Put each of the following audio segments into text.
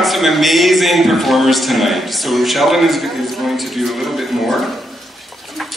have some amazing performers tonight. So Sheldon is, is going to do a little bit more.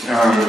Um,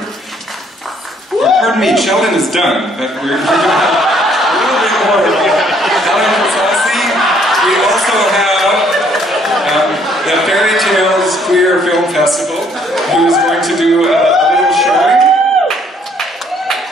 pardon me, Sheldon is done, but we're, we're going to have a little bit more. Helen Kasasi. We also have um, the Fairy Tales Queer Film Festival, who is going to do a, a little showing.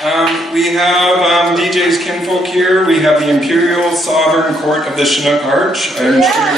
Um, we have um, DJ's Kinfolk here. We have the Imperial Sovereign Court of the Chinook Arch. I'm sure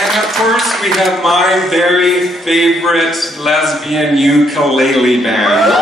And of course, we have my very favorite lesbian ukulele band.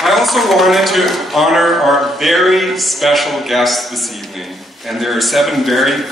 I also wanted to honor our very special guests this evening. And there are seven very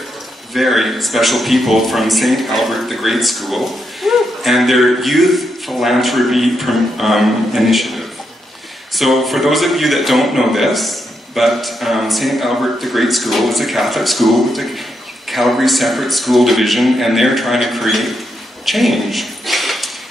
very special people from St. Albert the Great School and their Youth Philanthropy um, Initiative. So for those of you that don't know this, but um, St. Albert the Great School is a Catholic school with the Calgary Separate School Division and they're trying to create change.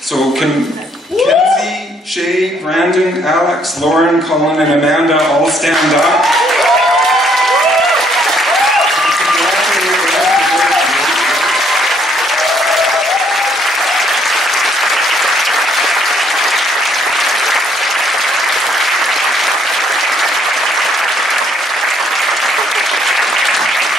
So can Kenzie, Shay, Brandon, Alex, Lauren, Colin, and Amanda all stand up?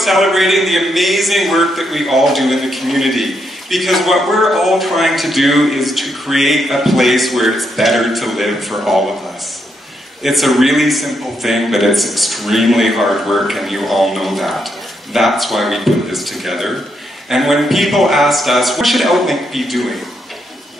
Celebrating the amazing work that we all do in the community. Because what we're all trying to do is to create a place where it's better to live for all of us. It's a really simple thing, but it's extremely hard work, and you all know that. That's why we put this together. And when people asked us, what should Outlink be doing?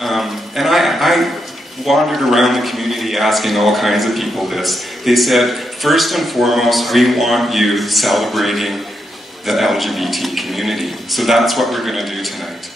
Um, and I, I wandered around the community asking all kinds of people this. They said, first and foremost, we want you celebrating the LGBT community. So that's what we're going to do tonight.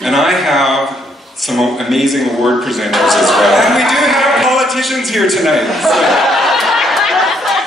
And I have some amazing award presenters as well. And we do have politicians here tonight. So.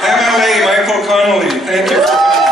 MLA Michael Connolly, thank you for coming.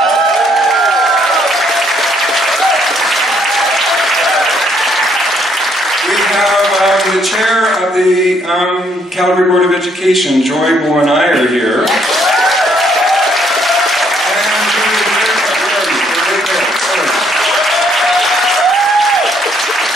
We have um, the chair of the um, Calgary Board of Education, Joy Bowen-Eyre here.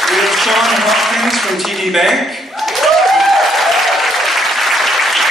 We have Sean Hopkins from TD Bank.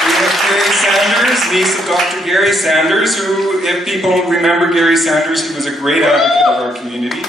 We have Gary Sanders, niece of Dr. Gary Sanders, who, if people remember Gary Sanders, he was a great advocate of our community.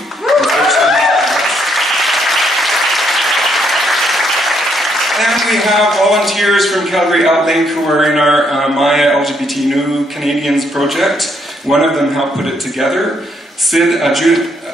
And we have volunteers from Calgary Outlink who are in our uh, Maya LGBT New Canadians project. One of them helped put it together, Sid Ahuja,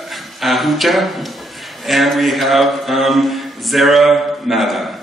and we have um, Zara Mada.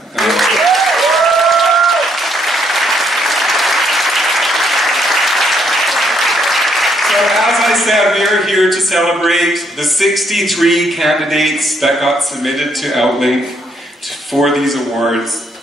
So as I said, we are here to celebrate the 63 candidates that got submitted to Outlink for these awards.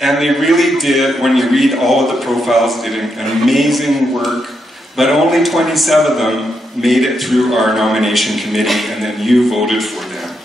And they really did, when you read all of the profiles, did an amazing work, but only 27 of them made it through our nomination committee, and then you voted for them.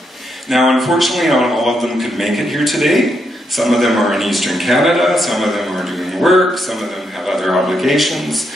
Now, unfortunately, not all of them could make it here today. Some of them are in Eastern Canada, some of them are doing work, some of them have other obligations.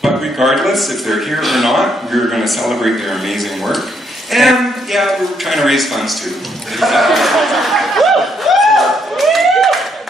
But regardless, if they're here or not, we're going to celebrate their amazing work. And yeah, we're trying to raise funds too.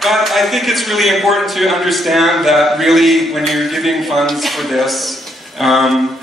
but I think it's really important to understand that really when you're giving funds for this, um,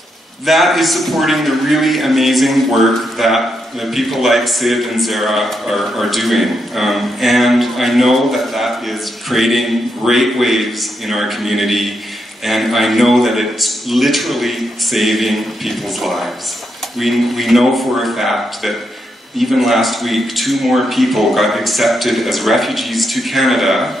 that is supporting the really amazing work that that people like Sid and Zara are, are doing. Um, and I know that that is creating great waves in our community, and I know that it's literally saving people's lives. We, we know for a fact that even last week, two more people got accepted as refugees to Canada,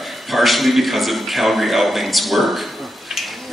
partially because of Calgary Outlink's work.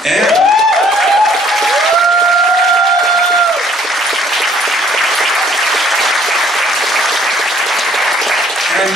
And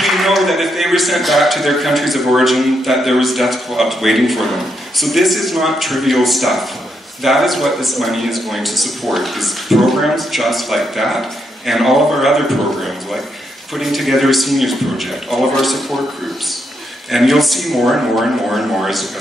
we know that if they were sent back to their countries of origin, that there was death squads waiting for them. So this is not trivial stuff. That is what this money is going to support, is programs just like that, and all of our other programs, like putting together a seniors project, all of our support groups. And you'll see more and more and more and more as,